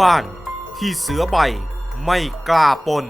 บ้านที่เสือใบไม่กล้าปล้น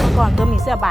เมื่อก่อนก็มีเสื้อใบ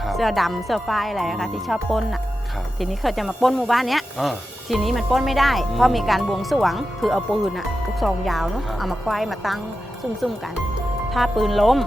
ครับ เสื้อดำเสื้อฝ้ายอะไรอะค่ะที่ชอบปล้นอะ ครับ ทีนี้เขาจะมาปล้นหมู่บ้านเนี้ย อ่า ทีนี้มันปล้นไม่ได้ อืมเพราะมีการบวงสรวง คือเอาปืนอะลูกซองยาวเนาะครับ เอามาควายมาตั้งซุ่มๆกัน ถ้าปืนล้ม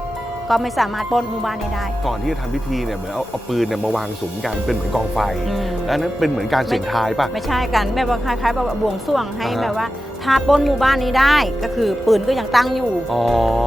ก็ไม่สามารถปล้นหมู่บ้านนี้ได้ก่อนที่จะทำพิธีเนี่ยเหมือนเอาเอาปืนเนี่ยมาวางสุมกันเป็นเหมือนกองไฟอืม แล้วนั้นเป็นเหมือนการเสี่ยงทายป่ะ ไม่ใช่กันแบบว่าคล้ายๆแบบว่าบวงสรวงให้อ่าฮะแบบว่า ถ้าปล้นหมู่บ้านนี้ได้ก็คือปืนก็ยังตั้งอยู่ อ๋อ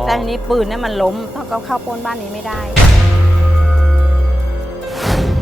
แต่ทีนี้ปืนเนี่ยมันล้มเขาก็เข้าปล้นบ้านนี้ไม่ได้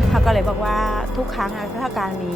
เขาก็เลยบอกว่าทุกครั้งอะถ้าการมี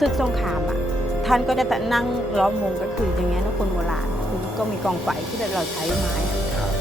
ศึกสงครามอะท่านก็จะนั่งล้อมวงก็คืออย่างเงี้ยนะคนโบราณคือก็มีกองไฟที่เราใช้ไม้อะครับ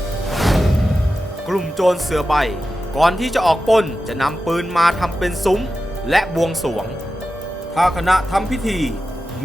กลุ่มโจรเสือใบ ก่อนที่จะออกปล้นจะนำปืนมาทำเป็นซุ้ม และบวงสรวง ถ้าคณะทำพิธี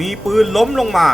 มีปืนล้มลงมา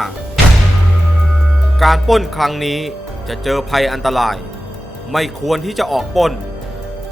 การป้นครั้งนี้จะเจอภัยอันตราย ไม่ควรที่จะออกป้น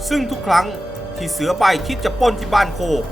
ซึ่งทุกครั้งที่เสือใบคิดจะป้นที่บ้านโคก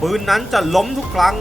ปืนนั้นจะล้มทุกครั้ง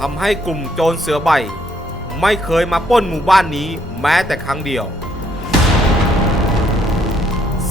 ทำให้กลุ่มโจรเสือใบ ไม่เคยมาป้นหมู่บ้านนี้แม้แต่ครั้งเดียว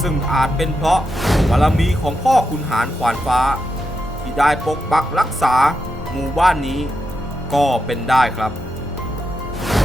ซึ่งอาจเป็นเพราะบารมีของพ่อขุนหารขวานฟ้า ที่ได้ปกปักรักษาหมู่บ้านนี้ก็เป็นได้ครับ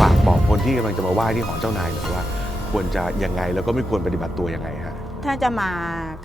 ฝากบอกคนที่กำลังจะมาไหว้ที่หอเจ้านายหน่อยว่า ควรจะยังไงแล้วก็ไม่ควรปฏิบัติตัวยังไงฮะ ถ้าจะมา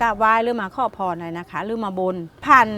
กราบไหว้หรือมาขอพรอะไรนะคะ หรือมาบนผ่าน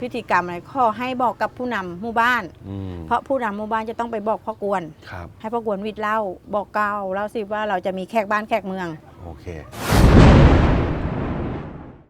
พิธีกรรมอะไรขอให้บอกกับผู้นำหมู่บ้าน อืมเพราะผู้นำหมู่บ้านจะต้องไปบอกพ่อกวน ครับ ให้พ่อกวนวิทย์เล่าบอกเก้าเล่าสิว่าเราจะมีแขกบ้านแขกเมือง โอเค